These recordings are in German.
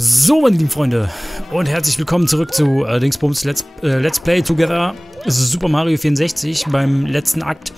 So, meine lieben Freunde, und herzlich willkommen zurück zu äh, Dingsbums Let's, äh, Let's Play Together Super Mario 64 beim letzten Akt.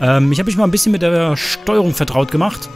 Ähm, ich habe mich mal ein bisschen mit der Steuerung vertraut gemacht.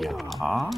Ja.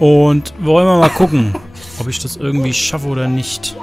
Und wollen wir mal gucken, ob ich das irgendwie schaffe oder nicht.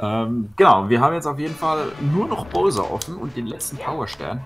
Ähm, genau, wir haben jetzt auf jeden Fall nur noch Bowser offen und den letzten Powerstern.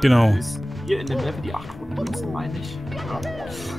Genau. Ist hier in dem Level die 8 Münzen, meine ich. Ja.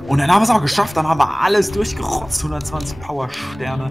Und dann haben wir es auch geschafft, dann haben wir alles durchgerotzt. 120 Powersterne.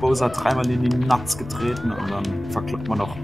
Bowser dreimal in die Nuts getreten und dann verkloppt man noch.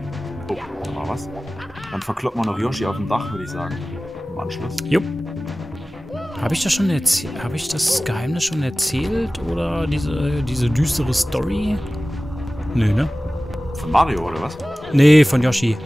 Oh, da war was. Dann verkloppt man noch Yoshi auf dem Dach, würde ich sagen. Im Anschluss. Jupp. Habe ich das schon erzählt? Habe ich das Geheimnis schon erzählt? Oder diese, diese düstere Story? Nö, ne? Von Mario, oder was? Nee, von Yoshi.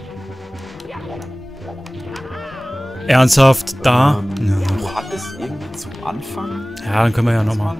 Ernsthaft, da? Ähm, Du hattest irgendwie zu Anfang. Ja, dann können wir ja nochmal.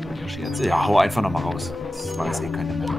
Ja, hau einfach nochmal raus. Das weiß eh keiner mehr.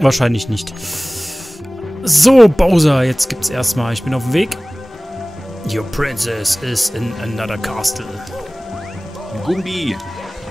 Wahrscheinlich nicht. So, Bowser, jetzt gibt's erstmal. Ich bin auf dem Weg. Your princess is in another castle. Gumbi!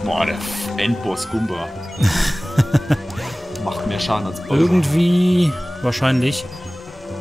Boah, der Endboss Gumba. Macht mehr Schaden als Bowser. Irgendwie, wahrscheinlich.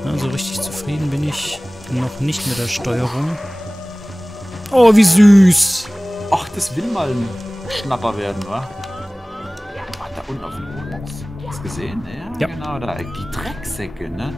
Ja, so richtig zufrieden bin ich noch nicht mit der Steuerung. Oh, wie süß! Ach, das will mal ein Schnapper werden, wa? Ach, da unten auf dem Boden. Hast du gesehen? Ja, Ja. genau, da. Die Drecksäcke, ne?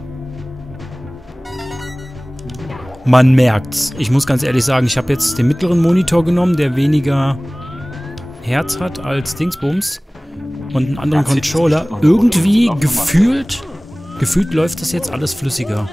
Man merkt's. Ich muss ganz ehrlich sagen, ich habe jetzt den mittleren Monitor genommen, der weniger Herz hat als Dingsbums. Und einen anderen Controller. Irgendwie gefühlt, gefühlt läuft das jetzt alles flüssiger.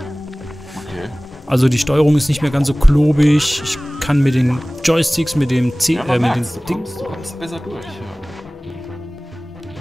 Also die Steuerung ist nicht mehr ganz so klobig. Ich kann mit den Joysticks, mit dem C, Ja, äh, mit den merkt's, du kommst, du kommst besser durch, ja.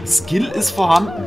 Skill ist vorhanden.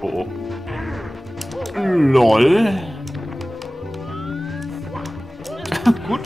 Oh, oh. LOL. Gut.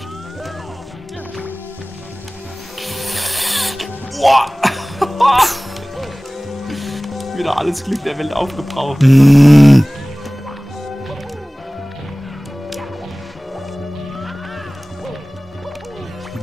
Boah. Wieder alles Glück der Welt aufgebraucht.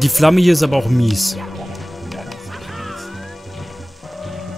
Die Flamme hier ist aber auch mies.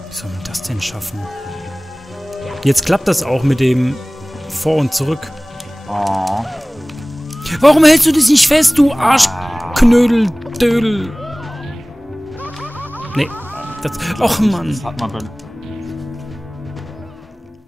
Wie soll man das denn schaffen? Jetzt klappt das auch mit dem Vor- und Zurück. Oh. Warum hältst du das nicht fest, du Arschknödel, Dödel? Nee, das... Och, Mann. Das hat man beim.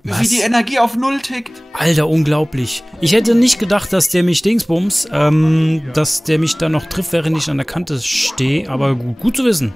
Wie die Energie auf Null tickt. Alter, unglaublich. Ich hätte nicht gedacht, dass der mich Dingsbums, ähm, dass der mich da noch trifft, während ich an der Kante stehe. Aber gut, gut zu wissen.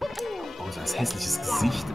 Oh, das hässliches Gesicht,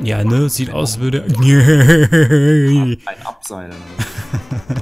ey. Ja, ne? Sieht aus, als würde... Ein Abseilen.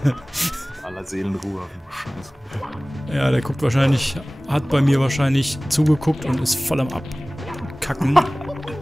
Aller Seelenruhe. Scheiße. Ja, der guckt wahrscheinlich, hat bei mir wahrscheinlich zugeguckt und ist voll am Abkacken.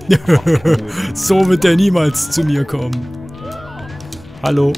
so wird der niemals zu mir kommen. Hallo.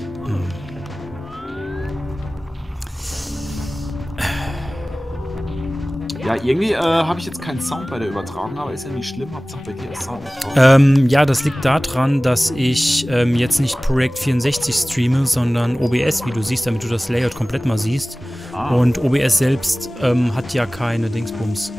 Ja, irgendwie äh, habe ich jetzt keinen Sound bei der Übertragung, aber ist ja nicht schlimm. Hauptsache bei dir ist Sound. Ähm, ja, das liegt daran, dass ich ähm, jetzt nicht Projekt 64 streame, sondern OBS, wie du siehst, damit du das Layout komplett mal siehst. Ah. Und OBS selbst ähm, hat ja keine Dingsbums,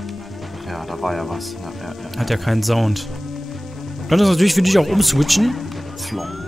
Ja, da war ja was. Ja, ja, ja. hat ja keinen Sound. Kann das natürlich für dich auch umswitchen. Flonk.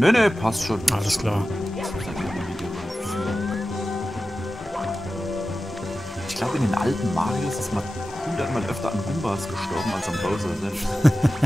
Nee, nee, passt schon. Alles klar. Ich glaube, in den alten Marios ist man hundertmal öfter an Gumbas gestorben als an Bowser selbst.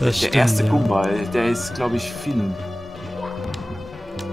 Das Der stimmt, erste ja. Gumba, der ist, glaube ich, vielen.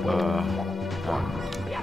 Äh, ja.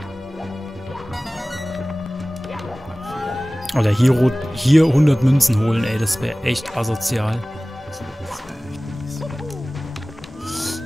Oder hier, hier 100 Münzen holen, ey, das wäre echt asozial.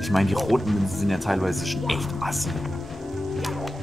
Ich meine, die roten Münzen sind ja teilweise schon echt assi.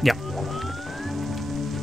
Ja.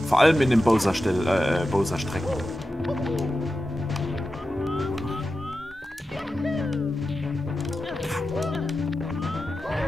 Vor allem in den Bowser-Stell- äh, Bowser-Strecken.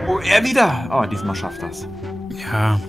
Oh, er wieder! Oh, diesmal schafft das. Ja.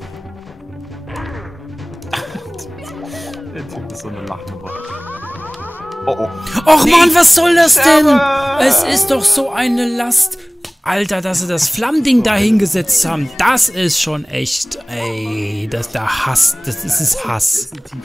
Der Typ ist so eine Lachnummer. Oh, oh. Och Mann, was soll das denn? Es ist doch so eine Last. Alter, dass sie das Flammding da hingesetzt haben, das ist schon echt, ey, das der Hass, das ist es Hass. übel.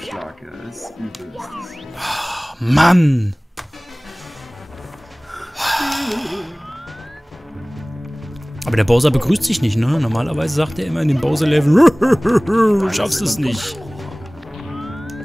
Mann. Aber der Bowser begrüßt sich nicht, ne? Normalerweise sagt er immer in den Bowser-Level, du schaffst es nicht.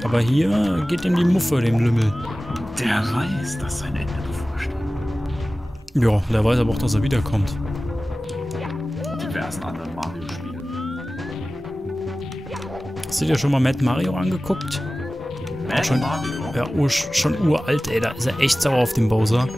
Aber hier geht ihm die Muffe, dem Lümmel. Der weiß, dass sein Ende. Ja, der weiß aber auch, dass er wiederkommt. Diversen anderen Mario-Spielen. Hast du dir schon mal Mad Mario angeguckt? Mad schon- Mario. Ja, ur, schon uralt, ey. Da ist er echt sauer auf den Bowser.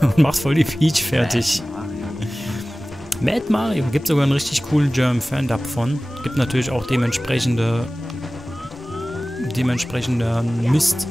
Und macht voll die Peach fertig. Mario. Mad Mario. Gibt sogar einen richtig coolen German Fan-Dub von. Gibt natürlich auch dementsprechende dementsprechender Mist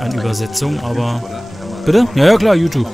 an Übersetzung, aber... Bitte? Ja, ja, klar, YouTube. ja.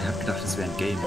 Ich hab gedacht, das wäre ein Game.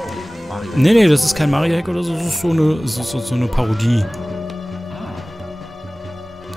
Mario. Nee, nee, das ist kein Mario-Hack oder so, das ist so eine, so, so, so eine Parodie.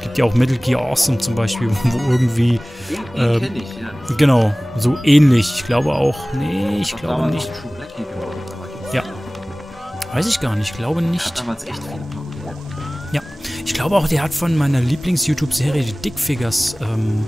Gibt ja auch Metal Gear Awesome zum Beispiel, wo irgendwie, Den, den Ähm, kenn ich, ja. genau, so ähnlich. Ich glaube auch, nee, ich glaube nicht. Ja. Weiß ich gar nicht, ich glaube Ich nicht. damals echt viele. Ja, ich glaube auch, der hat von meiner Lieblings-YouTube-Serie die Dickfigures ähm,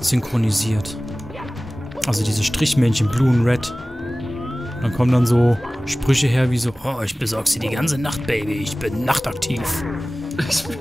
synchronisiert. Also diese Strichmännchen, Blue und Red. Dann kommen dann so Sprüche her wie so, oh, ich besorg sie die ganze Nacht, Baby, ich bin nachtaktiv. Ich bin...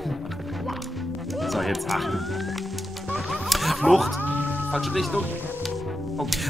So, jetzt Achtung. Flucht. Falsche Richtung.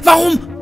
Warum?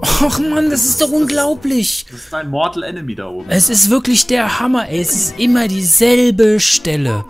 Och Mann, das ist doch unglaublich. Das ist dein Mortal Enemy da oben. Es ist wirklich der Hammer, ey. Es ist immer dieselbe Stelle.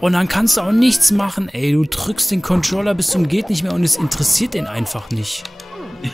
Und dann kannst du auch nichts machen, ey. Du drückst den Controller bis zum geht nicht mehr und es interessiert den einfach nicht.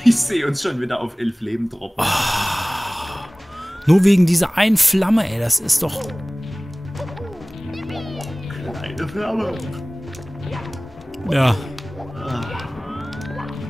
Ich sehe uns schon wieder auf elf Leben droppen. Nur wegen dieser einen Flamme, ey. Das ist doch... Kleine Flamme. Ja.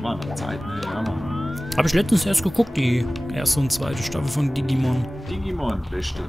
War noch Zeit, ne? Ja, Mann. Habe ich letztens erst geguckt, die erste und zweite Staffel von Digimon. Digimon, beste.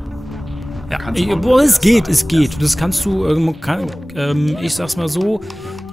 Ja, Kannst du ey, boah, es geht, es geht. Das kannst du, ähm, kann, ähm, ich sag's mal so,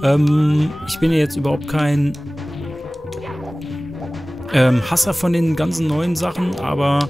ähm, ich bin ja jetzt überhaupt kein ähm, Hasser von den ganzen neuen Sachen, aber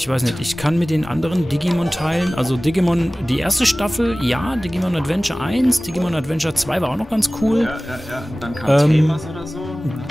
ich weiß nicht, ich kann mit den anderen Digimon teilen, also Digimon, die erste Staffel, ja, Digimon Adventure 1, Digimon Adventure 2 war auch noch ganz cool. Ja, ja, ja. Und dann kam Ähm, Themas oder so.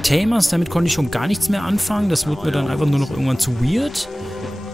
Tamers, damit konnte ich schon gar nichts mehr anfangen. Das wurde mir dann einfach nur noch irgendwann zu weird.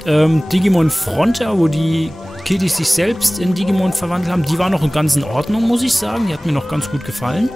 Ähm, Digimon Frontier, wo die Kiddies sich selbst in Digimon verwandelt haben, die war noch ganz in Ordnung, muss ich sagen. Die hat mir noch ganz gut gefallen.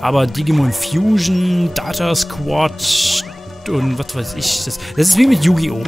Aber Digimon Fusion, Data Squad und was weiß ich, das, das ist wie mit Yu-Gi-Oh!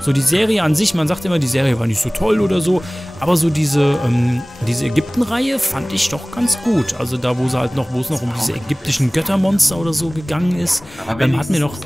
So die Serie an sich, man sagt immer, die Serie war nicht so toll oder so, aber so diese, ähm, diese Ägypten-Reihe fand ich doch ganz gut. Also da, wo sie halt noch, wo es noch um diese ägyptischen Göttermonster oder so gegangen ist, ähm, hat mir noch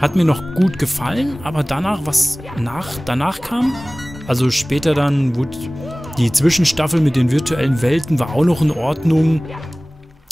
hat mir noch gut gefallen, aber danach, was nach, danach kam, also später dann, wurde die Zwischenstaffel mit den virtuellen Welten war auch noch in Ordnung.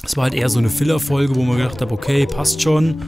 Es war halt eher so eine Filler-Folge, wo man gedacht hat, okay, passt schon.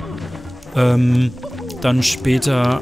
Ähm, dann später,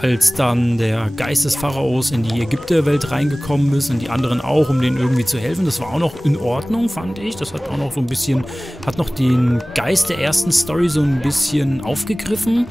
als dann der Geist des Pharaos in die Ägypterwelt reingekommen ist und die anderen auch, um denen irgendwie zu helfen, das war auch noch in Ordnung, fand ich. Das hat auch noch so ein bisschen, hat noch den Geist der ersten Story so ein bisschen aufgegriffen.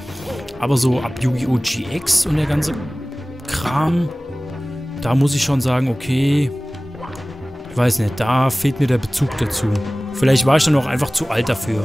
Aber so ab Yu-Gi-Oh! GX und der ganze Kram, da muss ich schon sagen, okay, ich weiß nicht, da fehlt mir der Bezug dazu. Vielleicht war ich dann auch einfach zu alt dafür.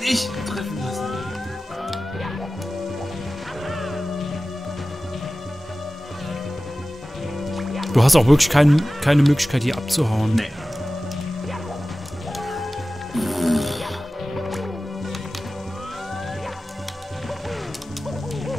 Nicht Du hast auch wirklich kein, keine Möglichkeit, hier abzuhauen. Nee.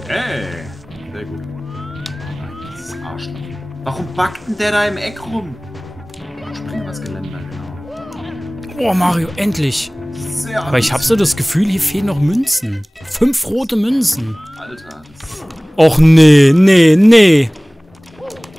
Ey, sehr gut. Dieses Arschloch. Warum backt denn der da im Eck rum? Springen was Geländer, genau. Oh, Mario, endlich. Sehr Aber ich habe so das Gefühl, hier fehlen noch Münzen. Fünf rote Münzen. Alter, das Och, nee, nee, nee.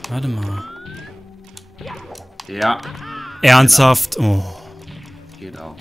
Warte mal. Ja, Ernsthaft? Oh. geht auch.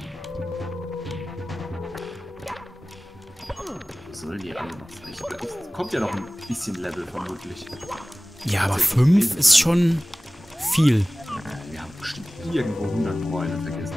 Wo sollen die alle noch? Ich- Es kommt ja noch ein bisschen Level vermutlich. Ja, aber fünf ist schon viel. Äh, Wir haben bestimmt irgendwo 100 Freunde vergessen.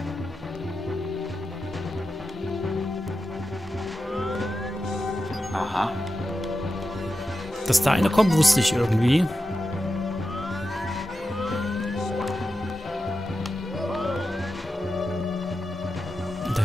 Aha. Dass da einer kommt, wusste ich irgendwie.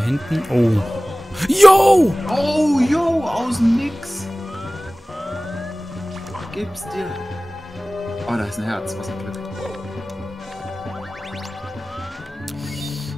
Hinten. Oh. Yo! Oh, yo, aus dem Nix. Gib's dir. Oh, da ist ein Herz. Was ein Glück.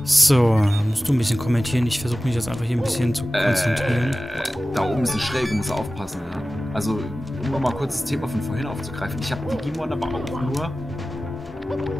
So, musst du ein bisschen kommentieren. Ich versuche mich jetzt einfach hier ein bisschen zu konzentrieren. Äh, da oben ist eine Schräge, muss aufpassen. Ja? Also, um nochmal kurz das Thema von vorhin aufzugreifen. Ich habe Digimon aber auch nur.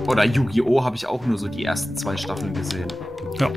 Oder Yu-Gi-Oh! habe ich auch nur so die ersten zwei Staffeln gesehen. Ja.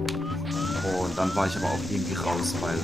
Und dann war ich aber auch irgendwie raus, weil.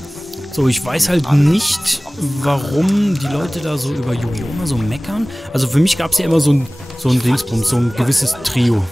So, ich weiß halt nicht, warum die Leute da so über Yu-Gi-Oh! immer so meckern. Also für mich gab es ja immer so ein, so ein Dingsbums, so ein gewisses Trio.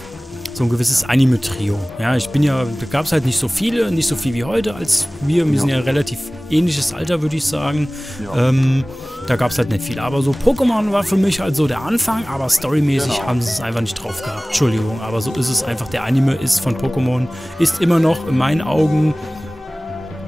So ein gewisses Anime-Trio. Ja, ich bin ja, da gab es halt nicht so viele, nicht so viel wie heute als wir. Wir sind ja relativ ähnliches Alter, würde ich sagen. Ja. Ähm, da gab es halt nicht viel. Aber so Pokémon war für mich halt so der Anfang, aber storymäßig Genau. haben sie es einfach nicht drauf gehabt. Entschuldigung, aber so ist es einfach. Der Anime ist von Pokémon, ist immer noch in meinen Augen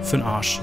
für den Arsch.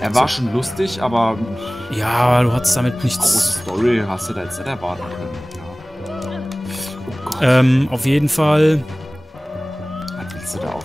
Er war schon lustig, aber Ja, du hattest damit große nichts. Story hast du da jetzt nicht erwarten können. Ja. Oh Gott. Ähm, auf jeden Fall. Was willst du da auch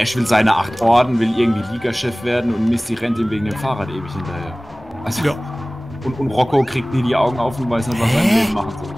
Ash will seine acht Orden, will irgendwie Ligachef werden und Misty rennt ihm wegen dem Fahrrad ewig hinterher. Also, Ja. und, und Rocco kriegt nie die Augen auf und weiß nicht, was er im Leben machen soll.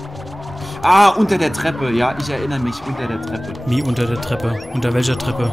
Ah, unter der Treppe. Ja, ich erinnere mich, unter der Treppe. Wie unter der Treppe. Unter welcher Treppe?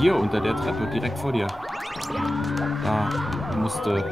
Hier, unter der Treppe, direkt vor dir. Da musste...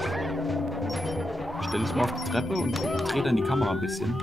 Stell dich mal auf die Treppe und dreh dann die Kamera ein bisschen.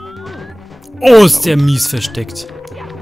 Oh, ist der mies versteckt.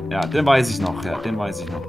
Ja, den weiß ich noch, ja, den weiß ich noch.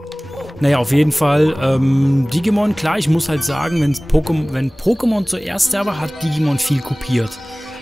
Naja, auf jeden Fall. Ähm, Digimon, klar, ich muss halt sagen, wenn's Pokémon, wenn Pokémon zuerst da war, hat Digimon viel kopiert.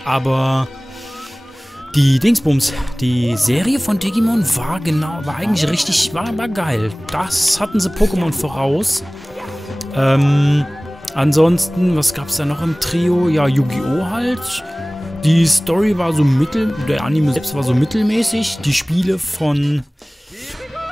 Aber die Dingsbums, die Serie von Digimon war genau, war eigentlich richtig, war, war geil. Das hatten sie Pokémon voraus. Ähm, ansonsten, was gab's da noch im Trio? Ja, Yu-Gi-Oh! halt. Die Story war so mittel, der Anime selbst war so mittelmäßig. Die Spiele von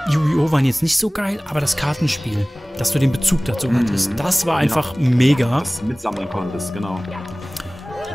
Yu-Gi-Oh! waren jetzt nicht so geil, aber das Kartenspiel, dass du den Bezug dazu hattest, das war einfach mega. Was du mitsammeln konntest, genau.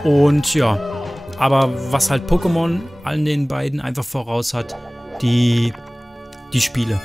Und ja, aber was halt Pokémon an den beiden einfach voraus hat, die, die Spiele.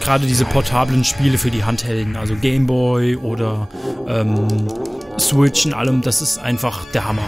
Gerade diese portablen Spiele für die Handhelden, also Game Boy oder ähm, Switch und allem, das ist einfach der Hammer.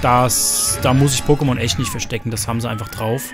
Das, da muss ich Pokémon echt nicht verstecken, das haben sie einfach drauf.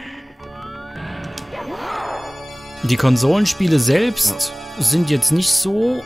Die Konsolenspiele selbst sind jetzt nicht so.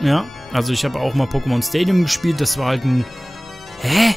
Ja, also ich habe auch mal Pokémon Stadium gespielt, das war halt ein. Hä?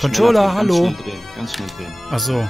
Controller, Schneller, hallo. Ganz schnell drehen, ganz schnell drehen. Achso.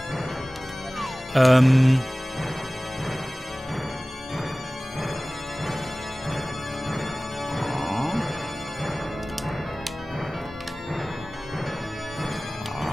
Ähm.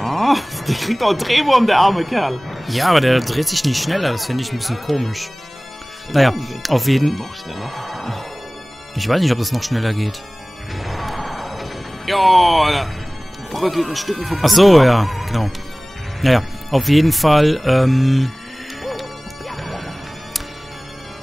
Ah, der kriegt auch einen Drehwurm, der arme Kerl. Ja, aber der dreht sich nicht schneller, das finde ich ein bisschen komisch. Naja, auf jeden. Ich weiß nicht, ob das noch schneller geht. Ja, da bröckelt ein Stück vom Ach so, ja, genau. Naja, auf jeden Fall, ähm.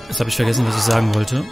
Jetzt habe ich vergessen, was ich sagen wollte.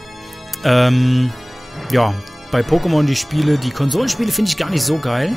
Ähm, ja, bei Pokémon die Spiele, die Konsolenspiele finde ich gar nicht so geil.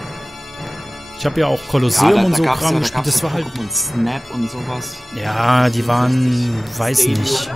Ich habe ja auch Kolosseum und so Kram gespielt, gab's das war halt. Pokémon Snap und sowas. Ja, die waren, weiß Stadium. nicht.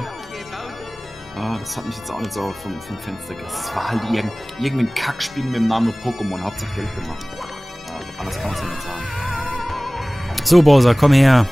Ah, das hat mich jetzt auch nicht so vom, vom Fenster gerissen. Es war halt irgend, irgendein Kackspiel mit dem Namen Pokémon. Hauptsache Geld gemacht. Also anders kann man es ja nicht sagen. So, Bowser, komm her.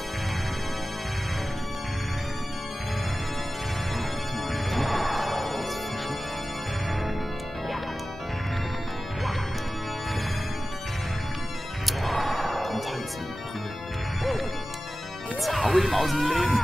Dem Leben.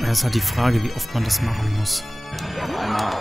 Das ist halt die Frage, wie oft man das machen muss. Einmal.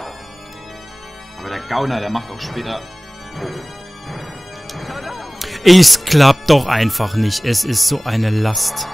Aber der Gauner, der macht auch später. Es klappt doch einfach nicht. Es ist so eine Last.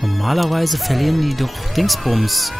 Normalerweise verlieren die doch Dingsbums.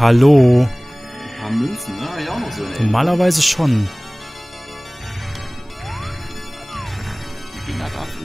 Hallo. Ein paar Münzen, ne? Ja, auch noch so eine. Normalerweise schon.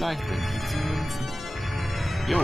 Vielleicht Rendite zu Münzen. Jo.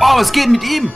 Oh, was geht mit ihm?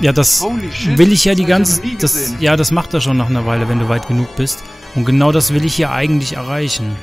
Ja, das shit, will ich ja die ganze... Das, ja, das macht er schon nach einer Weile, wenn du weit genug bist. Und genau das will ich hier eigentlich erreichen.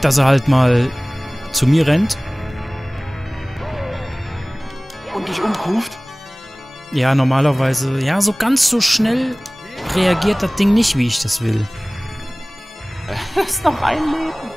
Dass er halt mal zu mir rennt. Und dich umruft? Ja, normalerweise... Ja, so ganz so schnell reagiert das Ding nicht, wie ich das will. Das ist noch ein Leben.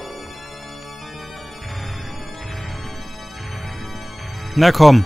Na komm.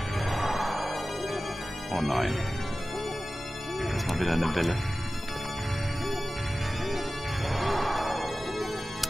Oh nein. Jetzt mal wieder eine Welle.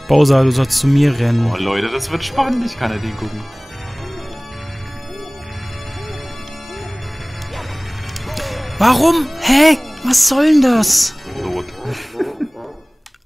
Bowser, du sollst zu mir rennen. Oh Leute, das wird spannend. Ich kann ja den gucken. Warum? Hä? Was soll denn das?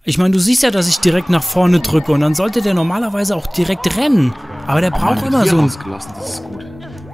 Ich meine, du siehst ja, dass ich direkt nach vorne drücke und dann sollte der normalerweise auch direkt rennen. Aber der braucht immer so ein, Ausgelassen, das ist gut.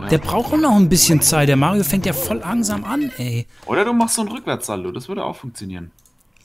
Ja. der braucht immer noch ein bisschen Zeit. Der Mario fängt ja voll langsam an, ey. Oder du machst so ein Rückwärtssaldo. Das würde auch funktionieren.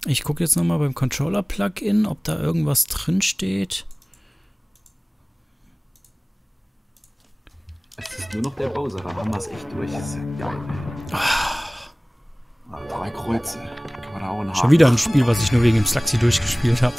Ich gucke jetzt nochmal beim Controller-Plugin, ob da irgendwas drin steht. Es ist nur noch der Bowser. Dann haben wir es echt durch. Das ist ja geil, ey. Ah, drei Kreuze. Kann man da auch einen Schon wieder ein Spiel, was ich nur wegen dem Slugsy durchgespielt habe.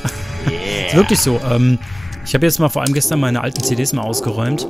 Ist wirklich so. Ähm, ich habe jetzt mal vor allem gestern meine alten CDs mal ausgeräumt.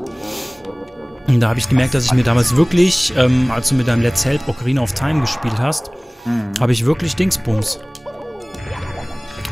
Und da habe ich gemerkt, dass ich mir damals wirklich, ähm, als du mit deinem Let's Help Ocarina of Time gespielt hast, habe ich wirklich Dingsbums.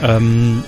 Ähm,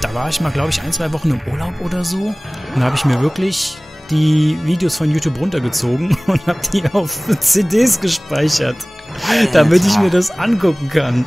da war ich mal, glaube ich, ein, zwei Wochen im Urlaub oder so. Und da habe ich mir wirklich die Videos von YouTube runtergezogen und habe die auf CDs gespeichert, damit ich mir das angucken kann.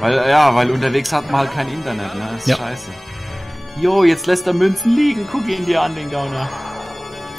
Weil, ja, weil unterwegs hat man halt kein Internet, ne? Ist Ja. scheiße. Jo, jetzt lässt er Münzen liegen. Guck ihn dir an, den Gauner.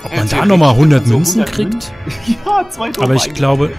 Ob man da nochmal 100 So Münzen 100 kriegt? Ja, zwei Tore Aber ich glaube,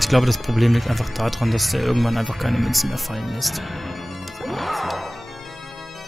ich glaube, das Problem liegt einfach daran, dass der irgendwann einfach keine Münzen mehr fallen lässt. So,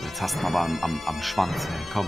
jetzt hast du aber am, am, am Schwanz, ey. Komm.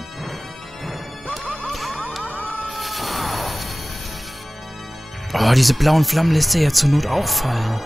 Oh, diese blauen Flammen lässt er ja zur Not auch fallen.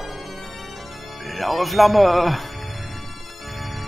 Blaue Flamme.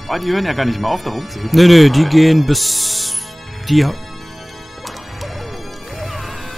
Oh, die hören ja gar nicht mehr auf, da rumzuhüpfen. Nee, nee, die gehen bis... Die...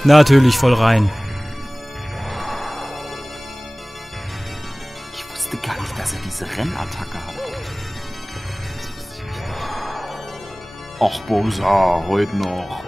Natürlich voll rein. Ich wusste gar nicht, dass er diese Rennattacke hat. Och, Bowser, heute noch.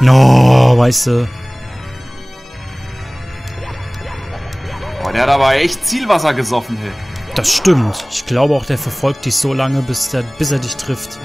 No, weißt du. Oh, der hat aber echt Zielwasser gesoffen, hey. Das stimmt. Ich glaube auch, der verfolgt dich so lange, bis, der, bis er dich trifft.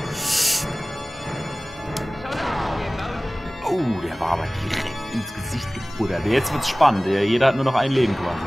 Oh, der war aber direkt ins Gesicht gebuddert. Jetzt wird's spannend. Der- Jeder hat nur noch ein Leben quasi.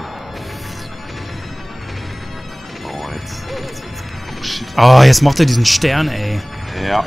Oh, jetzt, jetzt wird's... Oh, shit. Ah, jetzt macht er diesen Stern, ey. Ja.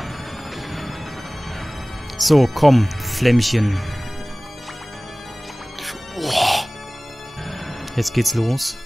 So, komm, Flämmchen. Jetzt geht's los.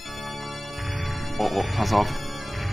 Oh, oh, pass auf.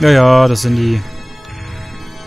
Ja, ja, das sind die...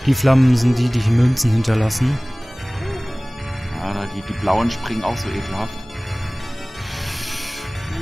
Die Flammen sind die, die Münzen hinterlassen. Ja, da die, die blauen springen auch so ekelhaft.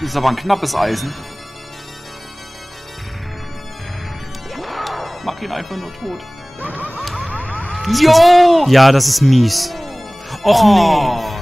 Das ist aber ein knappes Eisen. Mach ihn einfach nur tot. Jo! Ja, das ist mies. Och Oh, ist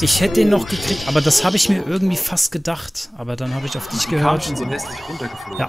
Ich hätte den noch gekriegt, aber das habe ich mir irgendwie fast gedacht. Aber dann habe ich auf dich Die kam gehört. schon so lästig runtergeflogen. Ja.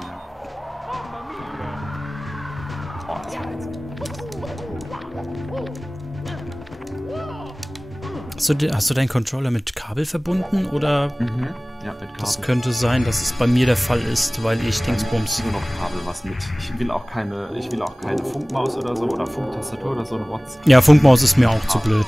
Hast du, hast du deinen Controller mit Kabel verbunden oder Mhm. Ja, mit Kabel. das könnte sein, dass es bei mir der Fall ist, weil ich Dingsbums. Nur noch Kabel was mit. Ich will auch keine, ich will auch keine Funkmaus oder so oder Funktastatur oder so ein Rotz. Ja, Funkmaus ist mir auch zu blöd.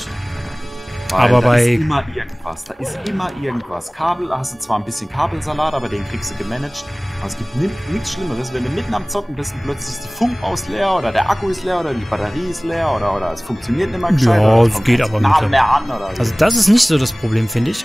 Weil Aber da bei- ist immer irgendwas. Da ist immer irgendwas. Kabel, da hast du zwar ein bisschen Kabelsalat, aber den kriegst du gemanagt. Aber es gibt ni- nichts Schlimmeres, wenn du mitten am Zocken bist und plötzlich ist die Funkmaus leer oder der Akku ist leer oder die Batterie ist leer oder, oder es funktioniert nicht mehr gescheit. Ja, oder es geht aber mittlerweile. mehr an oder Also das ist nicht so das Problem, finde ich.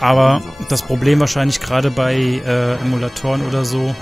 Aber das Problem wahrscheinlich gerade bei äh, Emulatoren oder so,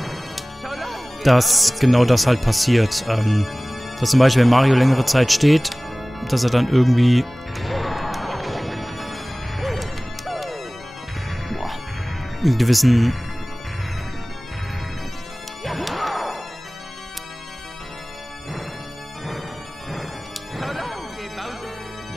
dass genau das halt passiert. Ähm, dass zum Beispiel, wenn Mario längere Zeit steht, dass er dann irgendwie einen gewissen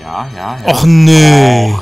Ja, ja, ja. Och nee.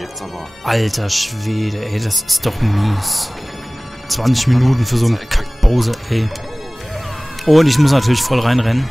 Jetzt aber. Alter Schwede, ey, das ist doch mies. 20 Minuten für so einen Kackpause, ey. Und ich muss natürlich voll reinrennen.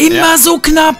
Immer ja. so knapp!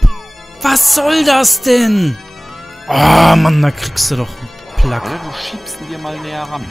Was soll das denn? Ah, Mann, da kriegst du doch einen Plack. Oder du schiebst ihn dir mal näher ran.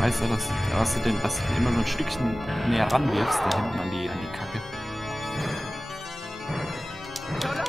Weißt du, dass, dass, du den, dass du den immer so ein Stückchen näher ranwirfst, da hinten an die, an die Kacke.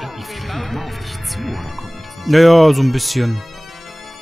Ey, die fliegen immer auf dich zu, oder kommt nichts? Naja, so ein bisschen.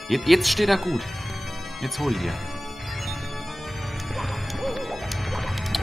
Jetzt, jetzt steht er gut. Jetzt hol dir.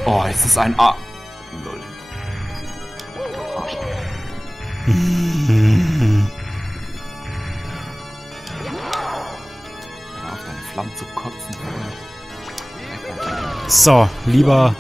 Oh, es ist ein A. Lol. Auf deine Flammen zu kotzen. So, lieber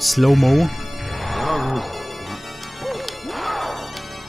Slow-Mo. Ja, gut.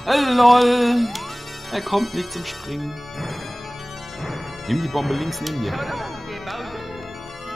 Äh, lol. Er kommt nicht zum Springen. Nimm die Bombe links neben dir.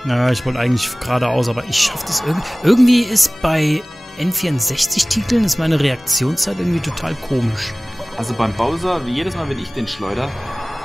Naja, ich wollte eigentlich geradeaus, aber ich schaffe das irgendwie. Irgendwie ist bei N64-Titeln ist meine Reaktionszeit irgendwie total komisch. Also beim Bowser, wie jedes Mal, wenn ich den schleuder,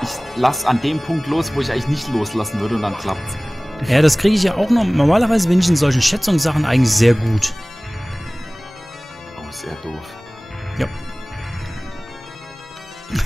ich lass an dem Punkt los, wo ich eigentlich nicht loslassen würde und dann klappt's. Ja, das kriege ich ja auch noch. Normalerweise bin ich in solchen Schätzungssachen eigentlich sehr gut. Oh, sehr doof. Ja.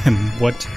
What?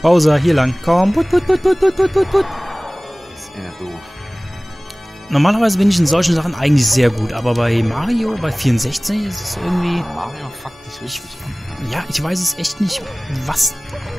Bowser, hier lang. Komm. Put, put, put, put, put, put, put, put. Sehr doof. Normalerweise bin ich in solchen Sachen eigentlich sehr gut, aber bei Mario, bei 64 ist es irgendwie... Mario fuckt dich richtig an. Ja, ich weiß es echt nicht, was,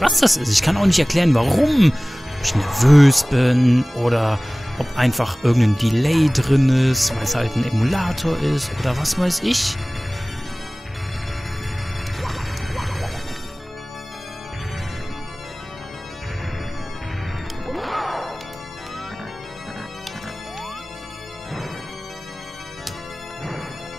was das ist. Ich kann auch nicht erklären, warum. Ob ich nervös bin oder ob einfach irgendein Delay drin ist, weil es halt ein Emulator ist oder was weiß ich.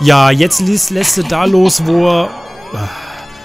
Ja, jetzt lässt, lässt du da los, wo er...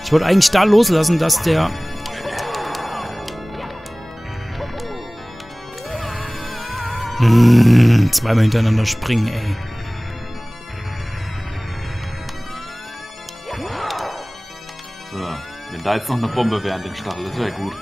Ich wollte eigentlich da loslassen, dass der... Hm, zweimal hintereinander springen, ey. So, wenn da jetzt noch eine Bombe wäre an dem Stachel, das wäre gut.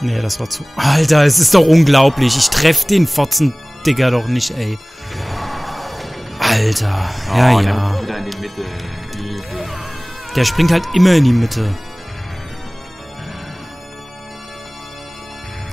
Nee, das war zu... Alter, es ist doch unglaublich. Ich treffe den Fotzen, Digga, doch nicht, ey. Alter. Ja, Oh, der ja. die Mitte. Der springt halt immer in die Mitte.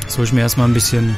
Jetzt hol ich mir erstmal ein bisschen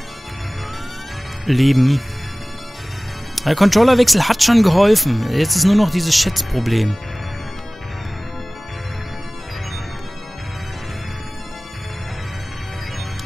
Leben. Der Controllerwechsel hat schon geholfen. Jetzt ist nur noch dieses Schätzproblem.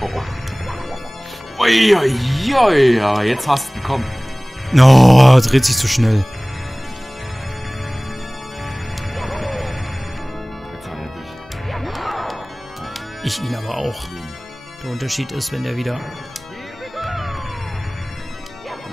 Oh, oh. Ui, ui, ui, aber jetzt hast du ihn, komm. Oh, dreht sich zu schnell. Ich ihn aber auch. Der Unterschied ist, wenn der wieder...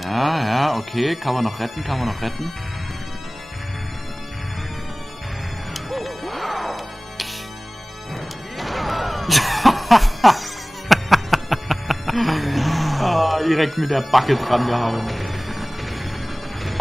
Ja, ja, okay. Kann man noch retten, kann man noch retten. ah, direkt mit der Backe dran gehauen.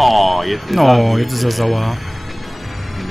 Oh, jetzt ist Oh, er jetzt ist er sauer.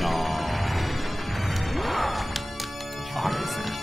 Ja. Ich wage es nicht.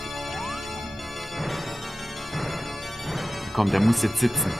Komm, der muss jetzt sitzen.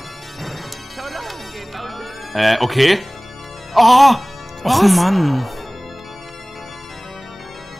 Äh, okay. Oh! Was? Mann.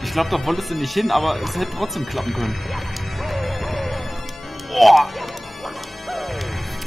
Ich glaube, da wolltest du nicht hin, aber es hätte trotzdem klappen können. Oh!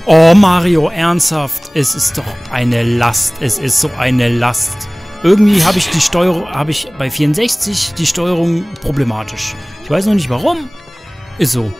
Oh, Mario, ernsthaft. Es ist doch eine Last. Es ist so eine Last. Irgendwie habe ich die Steuerung, habe ich bei 64 die Steuerung problematisch. Ich weiß noch nicht warum. Ist so.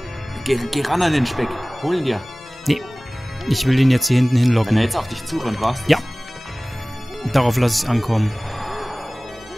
Geh, geh ran an den Speck. Hol ihn dir. Nee. Ich will den jetzt hier hinten Wenn er hinlocken. jetzt auf dich zurennt, war's. Ja. Darauf lasse ich es ankommen.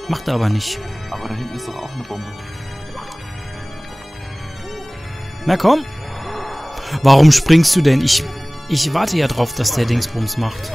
Macht er aber nicht. Aber da hinten ist doch auch eine Bombe. Na komm. Warum springst du denn? Ich Ich warte ja drauf, dass der Dingsbums macht.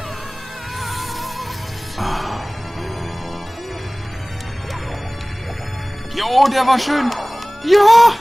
Jo, der war schön. Ja!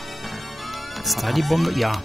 Ist da die Bombe? Ja.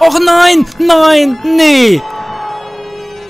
Och nein! Nein! Nee!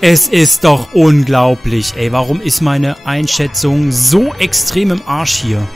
Es ist doch unglaublich, ey. Warum ist meine Einschätzung so extrem im Arsch hier?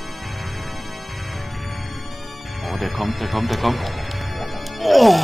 Kommt, der kommt, der kommt. Oh!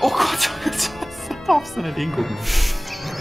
Oh Gott, jetzt darfst du nicht hingucken.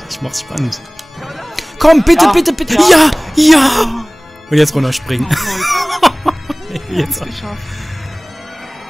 Ich mach's spannend. Komm, bitte, Ja, bitte, bitte. ja. Ja, ja. Und jetzt runterspringen. jetzt. geschafft.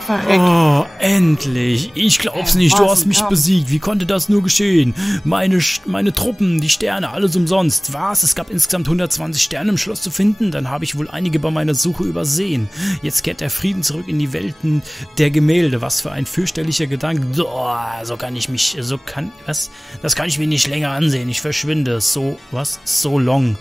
Verreckt. Oh, endlich. Ich glaub's nicht, du hast mich besiegt. Wie konnte das nur geschehen? Meine, Sch- meine Truppen, die Sterne, alles umsonst. Was? Es gab insgesamt 120 Sterne im Schloss zu finden? Dann habe ich wohl einige bei meiner Suche übersehen. Jetzt kehrt der Frieden zurück in die Welten der Gemälde. Was für ein fürchterlicher Gedanke. Oh, so kann ich mich, so kann, was? Das kann ich mir nicht länger ansehen. Ich verschwinde. So, was? So long.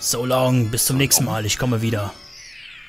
So long. Bis zum nächsten Mal. Ich komme wieder.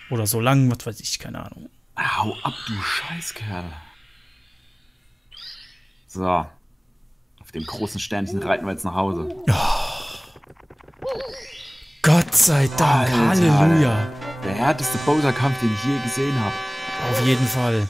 Oder so lang, was weiß ich, keine Ahnung. Hau ab, du Scheißkerl. So. Auf dem großen Sternchen reiten wir jetzt nach Hause. Gott sei Dank, Alter. Halleluja. Der härteste Bowser-Kampf, den ich je gesehen habe. Auf jeden Fall.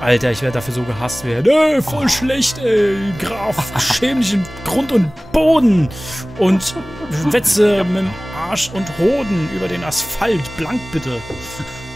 Alter, ich werde dafür so gehasst werden. Ey, voll schlecht, ey. Graf, schäm dich in Grund und Boden. Und wetze mit Arsch und Hoden über den Asphalt. Blank bitte.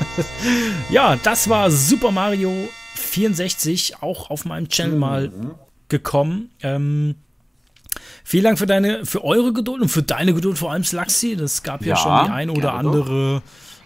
ja, das war Super Mario 64, auch auf meinem Channel mal gekommen. Ähm, vielen Dank für deine, für eure Geduld und für deine Geduld, vor allem Slaxi. Das gab ja, Ja, schon die ein oder andere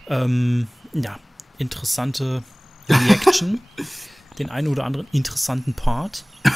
ähm, ja, interessante Reaction. den einen oder anderen interessanten Part.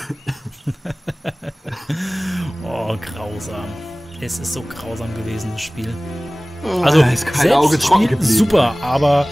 oh, grausam. Es ist so grausam gewesen, das Spiel. Also, da ist kein Auge selbst trocken Spiel geblieben. super, aber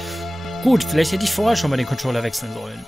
gut, vielleicht hätte ich vorher schon mal den Controller wechseln sollen.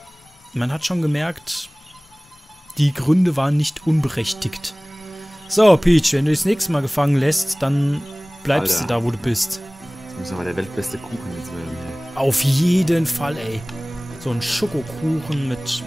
Man hat schon gemerkt, die Gründe waren nicht unberechtigt. So, Peach, wenn du dich das nächste Mal gefangen lässt, dann bleibst Alter. du da, wo du bist. Das muss aber der weltbeste Kuchen jetzt werden. ey. Auf jeden Fall, ey. So ein Schokokuchen mit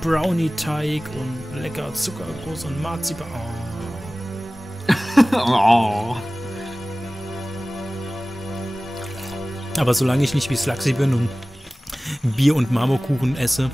Brownie-Teig und lecker Zuckerguss und Marzipan. Oh. Oh. Aber solange ich nicht wie Slaxi bin und Bier und Marmorkuchen esse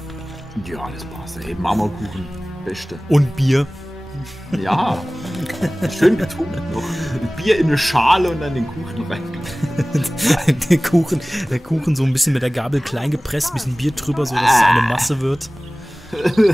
Ja, das passt. Ey, Marmorkuchen. Beste. und Bier, Ja. Schön getrunken noch. Bier in eine Schale und dann den Kuchen rein. der Kuchen, der Kuchen so ein bisschen mit der Gabel klein gepresst, bisschen Bier drüber, so dass es eine Masse wird.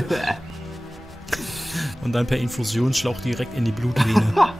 Und dann per Infusionsschlauch direkt in die Blutvene.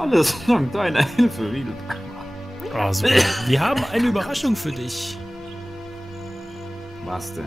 alles dank deiner Hilfe, wie du. Ah, super. Wir haben eine Überraschung für dich. Was denn?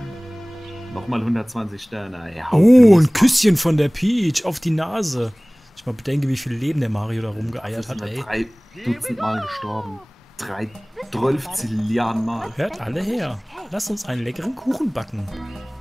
Nochmal 120 Sterne. Ja, Oh, ein Küsschen von der Peach auf die Nase. Ich mal bedenke, wie viel Leben der Mario da rumgeeiert hat, ey. drei Dutzend Mal gestorben. Drei, 12 Zilliarden Mal. Hört alle her. Lass uns einen leckeren Kuchen backen.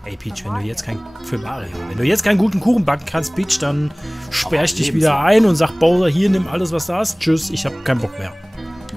Ey, Peach, wenn du jetzt kein... Für Mario. Wenn du jetzt keinen guten Kuchen backen kannst, Peach, dann sperr ich dich wieder ein und sag Bowser, hier, nimm alles, was du hast. Tschüss, ich hab keinen Bock mehr.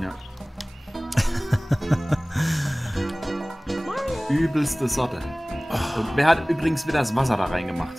Ja. Übelste Sorte. Und wer hat übrigens wieder das Wasser da reingemacht?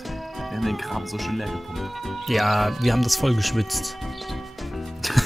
Wir haben den Kram so schön leer gepumpt. Ja, wir haben das voll geschwitzt.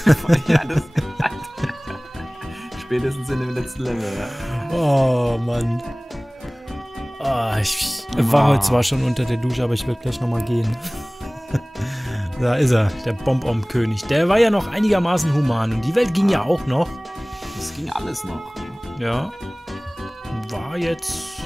ja, das. Spätestens in dem letzten Level, ja. Oh, Mann. Ah, ich war Ah. heute zwar schon unter der Dusche, aber ich werde gleich nochmal gehen. da ist er, der Bonbon-König. Der war ja noch einigermaßen human und die Welt ging ja auch noch. Das ging alles noch. Ja. War jetzt.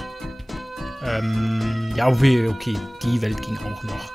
Ähm. Ja, okay, okay. Die Welt ging auch noch.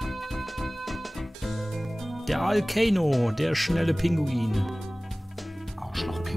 Der Alkano, der schnelle Pinguin.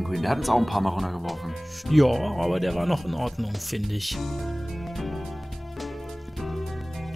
Arschloch-Pinguin, der hat uns auch ein paar Mal runtergeworfen. Ja, aber der war noch in Ordnung, finde ich.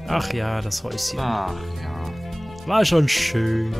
Ach ja, das Häuschen. Ach ja. War schon schön.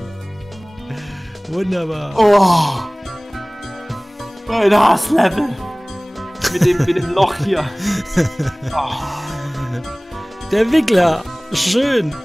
Wunderbar. Oh! Mein Hasslevel! Mit dem, mit dem Loch hier. Oh. Der Wickler. Schön.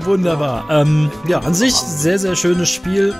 Wunderbar. Ähm, ja, an sich sehr, sehr schönes Spiel.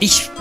Ich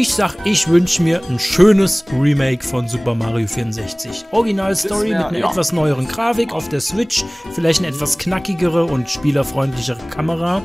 Ich sag, ich wünsche mir ein schönes Remake von Super Mario 64. Original-Story wär- mit einer ja. etwas neueren Grafik auf der Switch, vielleicht eine etwas knackigere und spielerfreundlichere Kamera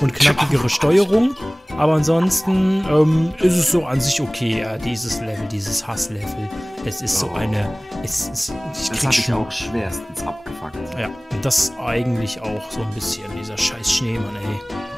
und knackigere Steuerung. Aber ansonsten ähm, ist es so an sich okay, ja, dieses Level, dieses Hasslevel. Es ist so Oh. eine. Es ist, ich Das habe ich auch schwerstens abgefuckt. Ja, und das eigentlich auch so ein bisschen, dieser scheiß Schneemann, ey.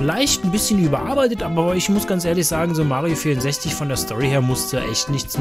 Leicht ein bisschen überarbeitet, aber ich muss ganz ehrlich sagen, so Mario 64 von der Story her musste echt nichts,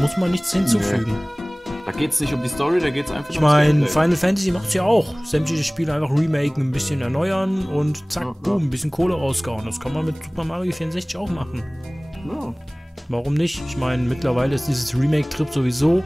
muss man nichts hinzufügen. Da geht es nicht um die Story, da geht es einfach Ich ums meine, Gameplay. Final Fantasy macht es ja auch. Sämtliche Spiele einfach remaken, ein bisschen erneuern und zack, Ja, ja. boom, ein bisschen Kohle rausgehauen. Das kann man mit Super Mario 64 auch machen. Ja. Warum nicht? Ich meine, mittlerweile ist dieses Remake-Trip sowieso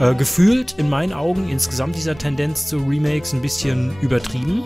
äh, gefühlt in meinen Augen insgesamt dieser Tendenz zu Remakes ein bisschen übertrieben.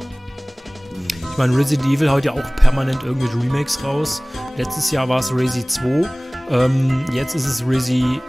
Ich meine, Resident Evil haut ja auch permanent irgendwelche Remakes raus. Letztes Jahr war es Resi 2. Ähm, jetzt ist es Resi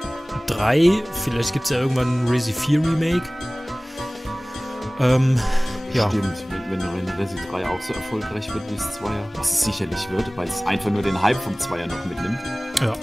3. Vielleicht gibt es ja irgendwann ein Resi 4 Remake. Ähm, ja. Stimmt, wenn, wenn, wenn Resi 3 auch so erfolgreich wird wie das 2er, was es sicherlich wird, weil es einfach nur den Hype vom 2er noch mitnimmt. Ja.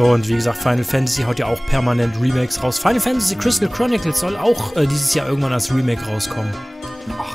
Und wie gesagt, Final Fantasy haut ja auch permanent Remakes raus. Final Fantasy Crystal Chronicles soll auch äh, dieses Jahr irgendwann als Remake rauskommen.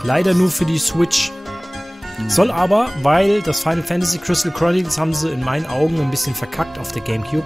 Leider nur für die Switch. Soll aber, weil das Final Fantasy Crystal Chronicles haben sie in meinen Augen ein bisschen verkackt auf der GameCube,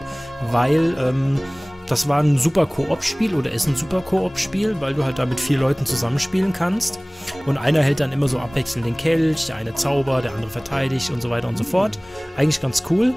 weil ähm, das war ein super Koop-Spiel oder ist ein super Koop-Spiel, weil du halt da mit vier Leuten zusammenspielen kannst. Und einer hält dann immer so abwechselnd den Kelch, der eine Zauber, der andere verteidigt und so weiter und so fort. Eigentlich ganz cool.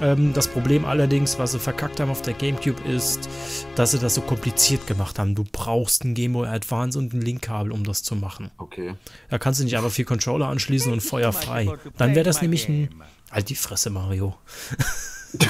Ähm, das Problem allerdings, was sie verkackt haben auf der GameCube, ist, dass sie das so kompliziert gemacht haben. Du brauchst ein Game Boy Advance und ein Linkkabel, um das zu machen. okay. Da kannst du nicht einfach vier Controller anschließen und Feuer frei. Dann wäre das nämlich ein. Halt die Fresse, Mario.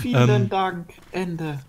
Vielen Ähm. Dank. Ende.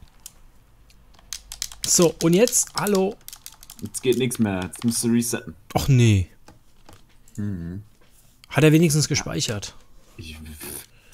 So, und jetzt, hallo. Jetzt geht nichts mehr. Jetzt musst du resetten. Och nee. Hat er wenigstens gespeichert? Ich,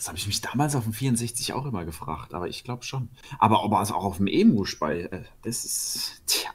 habe ich mich damals auf dem 64 auch immer gefragt, aber ich glaube schon. Aber ob er es auch auf dem Emu speichert, äh, das ist. Tja.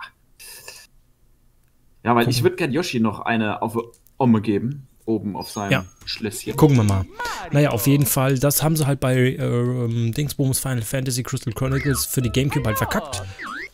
Ja, weil ich würde gern Yoshi noch eine auf Omme geben, oben auf seinem Ja. Schlösschen. Gucken wir mal. Naja, auf jeden Fall, das haben sie halt bei ähm, Dingsbums Final Fantasy Crystal Chronicles für die Gamecube halt verkackt.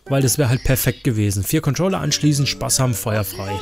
Weil das wäre halt perfekt gewesen. Vier Controller anschließen, Spaß haben, feuerfrei.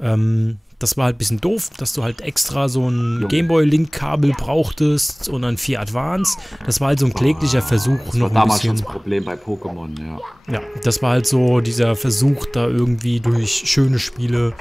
Ähm, das war halt ein bisschen doof, dass du halt extra so ein. Gameboy-Link-Kabel brauchtest und dann vier Advance. Das war halt so ein kläglicher Versuch, Das noch war ein damals schon bisschen. das Problem bei Pokémon, ja. Ja, das war halt so dieser Versuch, da irgendwie durch schöne Spiele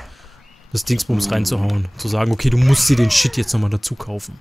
das Dingsbums reinzuhauen. Zu sagen, okay, du musst dir den Shit jetzt nochmal dazu kaufen.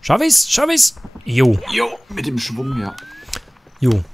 Schaff ich's? Schaff ich's? Jo, Jo, mit dem Schwung, ja. jo.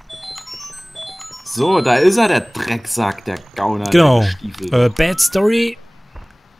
So, da ist er, der Drecksack, der Gauner. Genau. Der. Äh, Bad Story.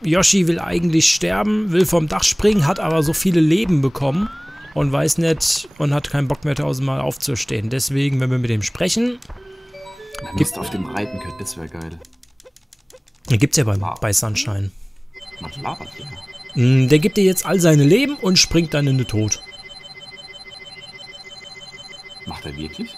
Yoshi will eigentlich sterben, will vom Dach springen, hat aber so viele Leben bekommen und weiß nicht und hat keinen Bock mehr tausendmal aufzustehen. Deswegen, wenn wir mit dem sprechen, Er müsste auf dem reiten können, das wäre geil. den gibt's ja bei, Wow. bei Sunshine. Was labert der? Mm, Der gibt dir jetzt all seine Leben und springt dann in den Tod. Macht er wirklich?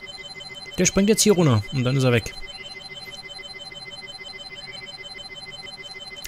Der springt jetzt hier runter und dann ist er weg.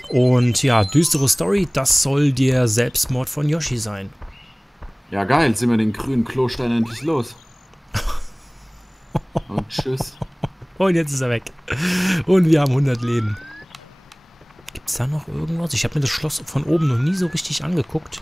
Und ja, düstere Story, das soll der Selbstmord von Yoshi sein. Ja, geil, sind wir den grünen Klostein endlich los. Und tschüss. Und jetzt ist er weg. Und wir haben 100 Leben. Gibt's da noch irgendwas? Ich habe mir das Schloss von oben noch nie so richtig angeguckt.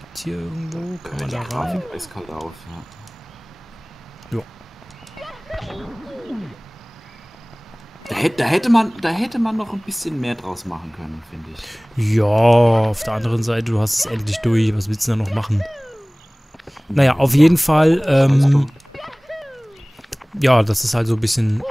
Gibt's hier irgendwo? Kann man Die da rein? Eiskalt auf, ja. Ja. Hätte, da, hätte man, da hätte man noch ein bisschen mehr draus machen können, finde ich. Ja, auf der anderen Seite, du hast es endlich durch. Was willst du da noch machen? Naja, auf jeden Fall, ähm, ja, das ist halt so ein bisschen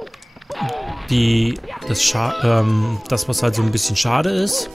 die, das, Scha ähm, das, was halt so ein bisschen schade ist.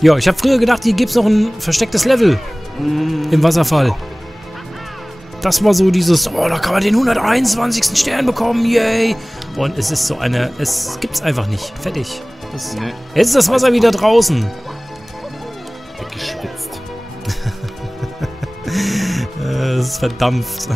Ja, ich habe früher gedacht, hier gibt's noch ein verstecktes Level im Wasserfall. Das war so dieses, oh, da kann man den 121. Stern bekommen, yay. Und es ist so eine, es gibt's einfach nicht. Fertig. Das, Nee, jetzt ist das Wasser wieder draußen. weggeschwitzt. Äh, Es ist verdampft.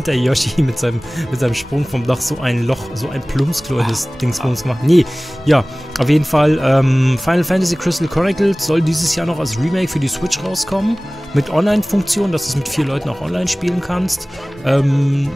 Hat, der Yoshi mit seinem, mit seinem Sprung vom Dach so ein Loch, so ein Plumpsklo in das Dingsbums gemacht. Nee, ja, auf jeden Fall. Ähm, Final Fantasy Crystal Chronicles soll dieses Jahr noch als Remake für die Switch rauskommen. Mit Online-Funktion, dass du es mit vier Leuten auch online spielen kannst. Ähm,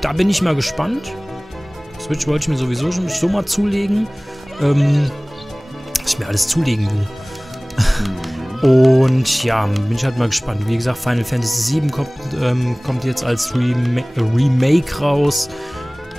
da bin ich mal gespannt. Switch wollte ich mir sowieso schon so mal zulegen. Ähm, was ich mir alles zulegen will. Und ja, bin ich halt mal gespannt. Wie gesagt, Final Fantasy VII kommt, ähm, kommt jetzt als Rema Remake raus.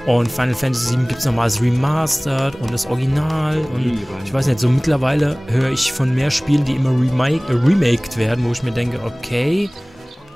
Und Final Fantasy VII gibt es nochmal als Remastered und das Original. Und ich weiß nicht, so mittlerweile höre ich von mehr Spielen, die immer remake, äh, remaked werden, wo ich mir denke, okay,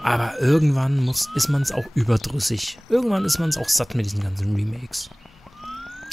aber irgendwann muss, ist man es auch überdrüssig. Irgendwann ist man es auch satt mit diesen ganzen Remakes.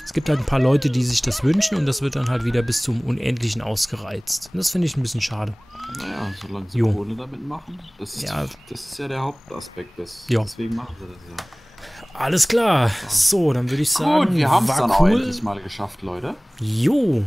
Es gibt halt ein paar Leute, die sich das wünschen und das wird dann halt wieder bis zum Unendlichen ausgereizt. Und das finde ich ein bisschen schade. Naja, solange sie Jo. Kohle damit machen. Das ist, Ja. das ist ja der Hauptaspekt. Des, Ja. Deswegen machen sie das ja. Alles klar. So, dann würde ich sagen, Gut, wir haben es dann cool. endlich mal geschafft, Leute. Jo.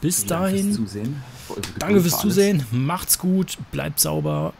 Bis Vielen Dank fürs dahin. Zusehen. Geduld Danke fürs. Zusehen. Macht's gut. Bleibt sauber.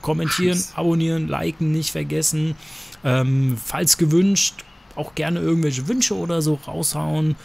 Kommentieren, Tschüss. abonnieren, liken nicht vergessen. Ähm, falls gewünscht, auch gerne irgendwelche Wünsche oder so raushauen.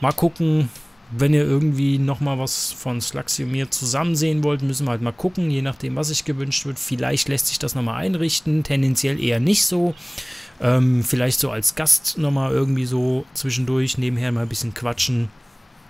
Mal gucken. Wenn ihr irgendwie nochmal was von Sluxy und mir zusammen sehen wollt, müssen wir halt mal gucken, je nachdem, was sich gewünscht wird. Vielleicht lässt sich das nochmal einrichten, tendenziell eher nicht so. Ähm, vielleicht so als Gast nochmal irgendwie so zwischendurch nebenher mal ein bisschen quatschen.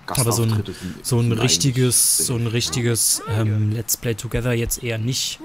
Aber so ein, so ein richtiges, so ein safe. richtiges ähm, Let's Play Together jetzt eher nicht.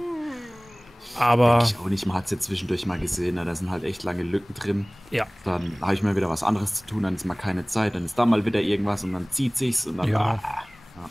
Aber Ich auch nicht, man hat es jetzt zwischendurch mal gesehen, ne? da sind halt echt lange Lücken drin. ja, Dann habe ich mal wieder was anderes zu tun, dann ist mal keine Zeit, dann ist da mal wieder irgendwas und dann zieht sich's und dann. Ja. Ah,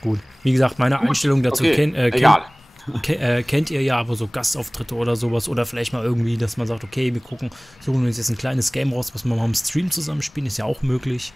gut. Wie gesagt, meine Einstellung dazu okay, kennt, äh, egal. kennt, ke äh, kennt ihr ja, aber so Gastauftritte oder sowas oder vielleicht mal irgendwie, dass man sagt, okay, wir gucken, suchen uns jetzt ein kleines Game raus, was wir mal im Stream zusammenspielen, ist ja auch möglich.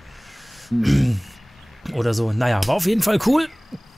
oder so. Naja, war auf jeden Fall cool.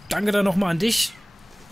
Danke dann nochmal an dich.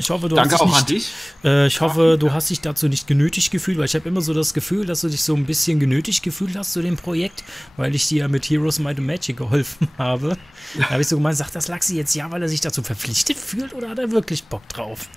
Ich hoffe, du Danke hast dich auch nicht, an dich. Äh, ich hoffe, du hast dich dazu nicht genötigt gefühlt, weil ich habe immer so das Gefühl, dass du dich so ein bisschen genötigt gefühlt hast zu dem Projekt, weil ich dir ja mit Heroes Might and Magic geholfen habe. Da habe ich so gemeint, sagt das Laxi jetzt ja, weil er sich dazu verpflichtet fühlt oder hat er wirklich Bock drauf?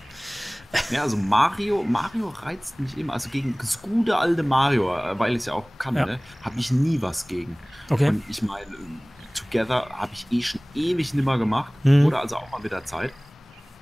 Ja, also Mario, Mario reizt mich immer. Also gegen das gute alte Mario, äh, weil ich es ja auch kann, Ja. ne, habe ich nie was gegen. Okay. Und ich meine, ähm, Together habe ich eh schon ewig nimmer gemacht. Mhm. Oder also auch mal wieder Zeit.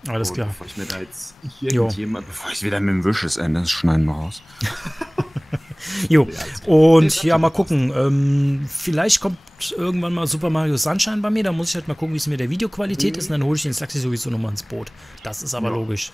Alles Und klar. Bevor ich mir da jetzt Jo. irgendjemand, bevor ich wieder mit dem Wisches ende, das schneiden wir raus. Jo. Und ja, mal gucken. Ähm, vielleicht kommt irgendwann mal Super Mario Sunshine bei mir. Da muss ich halt mal gucken, wie es mit der Videoqualität ist. Und dann hole ich den Slaxi sowieso nochmal ins Boot. Das ist aber Ja. logisch,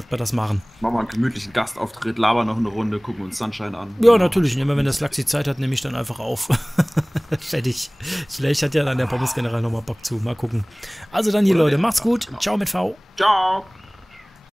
dass wir das machen. Machen wir einen gemütlichen Gastauftritt, labern noch eine Runde, gucken uns Sunshine an. Ja, natürlich. Immer wenn der Slaxi Zeit hat, nehme ich dann einfach auf. Fertig. Vielleicht hat ja dann der Pommes-General nochmal Bock zu. Mal gucken. Also dann hier, Leute. Macht's gut. genau. Ciao mit V. Ciao!